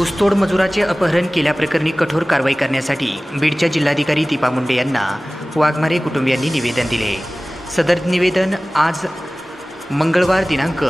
ऊसतोड मजुराचे अपहरण केल्याप्रकरणी कठोर कारवाई करण्यासाठी बीडच्या जिल्हाधिकारी दीपा मुंडे यांना वाघमारे कुटुंबियांनी निवेदन दिले. सदर निवेदन आज मंगळवार दिनांक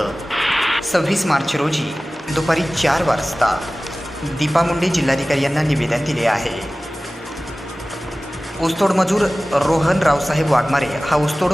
सव्वीस मार्च रोजी दुपारी चार वाजता दीपा मुंडे जिल्हाधिकारी यांना निवेदन दिले आहे. ऊसतोड मजूर रोहन रावसाहेब वाघमारे हा ऊसतोड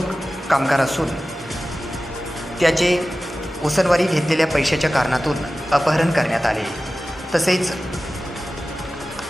कामगार असून त्याचे उसनवारी घेतलेल्या पैशाच्या कारणातून अपहरण करण्यात आले. तसेच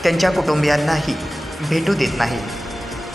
त्यांच्या कुटुंबियांनाही भेटू देत नाही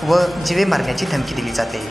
व जिवे मारण्याची धमकी दिली जाते.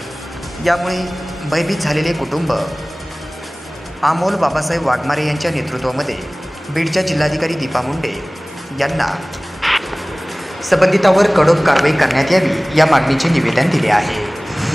यामुळे भयभीत झालेले कुटुंब अमोल बाबासाहेब वाघमारे यांच्या नेतृत्वामध्ये बीडच्या जिल्हाधिकारी दीपा मुंडे यांना संबंधितावर कडक कारवाई करण्यात यावी या मागणीचे निवेदन दिले आहे.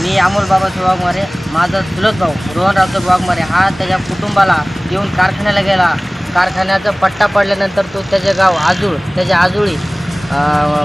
मी अमोल बाबासाहेब वाघमारे माझा चुलत भाऊ रोहनरावसाहेब वाघमारे हा त्याच्या कुटुंबाला घेऊन कारखान्याला गेला. कारखान्याचा पट्टा पडल्यानंतर तो त्याचे गाव आजूळ त्याच्या आजुळी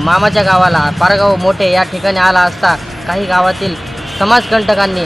मामाच्या गावाला पारगाव मोठे या ठिकाणी आला असता काही गावातील समाजकंटकांनी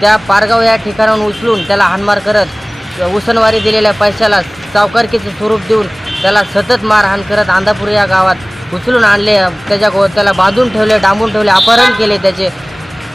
त्या पारगाव या ठिकाणाहून उचलून त्याला हाणमार करत उसनवारी दिलेल्या पैशाला सावकारकीचं स्वरूप देऊन त्याला सतत मारहाण करत आंधापूर या गावात उचलून आणले त्याच्या गो त्याला बांधून ठेवले डांबून ठेवले अपहरण केले त्याचे.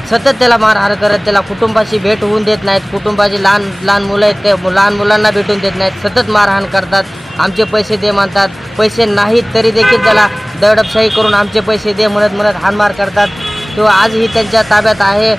सतत त्याला मारहाण करत त्याला कुटुंबाशी भेट होऊन देत नाहीत कुटुंबाची लहान लहान मुलं आहेत ते लहान मुलांना भेटून देत नाहीत सतत मारहाण करतात आमचे पैसे दे म्हणतात पैसे नाहीत तरी देखील त्याला दडपशाही करून आमचे पैसे दे म्हणत म्हणत हाणमार करतात. तो आजही त्यांच्या ताब्यात आहे.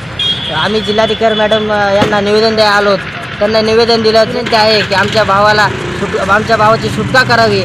आम्ही जिल्हाधिकारी मॅडम यांना निवेदन द्यायला आलो त्यांना निवेदन दिलं ते आहे की आमच्या भावाला सुट आमच्या भावाची सुटका करावी.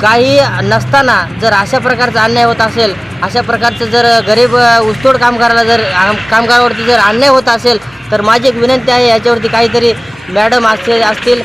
काही नसताना जर अशा प्रकारचा अन्याय होत असेल अशा प्रकारचं जर गरीब उसतोड ऊसतोड कामगाराला जर आम- कामगारावरती जर अन्याय होत असेल तर माझी एक विनंती आहे याच्यावरती काहीतरी मॅडम असतील असतील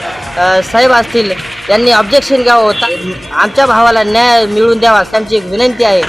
साहेब असतील यांनी ऑब्जेक्शन घ्यावं. होता आमच्या भावाला न्याय मिळवून द्यावा त्यांची एक विनंती आहे.